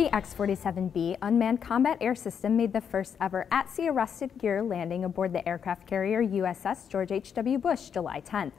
The X-47B unmanned combat air system made the first ever at-sea arrested gear landing aboard the aircraft carrier USS George H.W. Bush July 10th.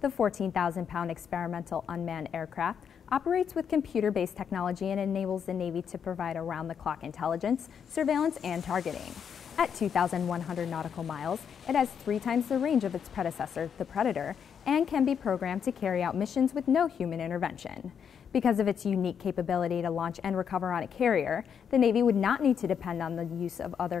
The 14,000-pound experimental unmanned aircraft operates with computer-based technology and enables the Navy to provide around-the-clock intelligence, surveillance, and targeting. At 2,100 nautical miles, it has three times the range of its predecessor, the Predator, and can be programmed to carry out missions with no human intervention. Because of its unique capability to launch and recover on a carrier, the Navy would not need to depend on the use of other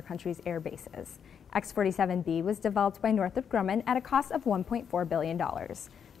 countries' air bases. X-47B was developed by Northrop Grumman at a cost of $1.4 billion.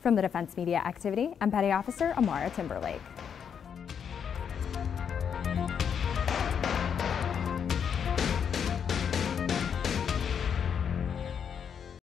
From the Defense Media Activity, I'm Petty Officer Amara Timberlake.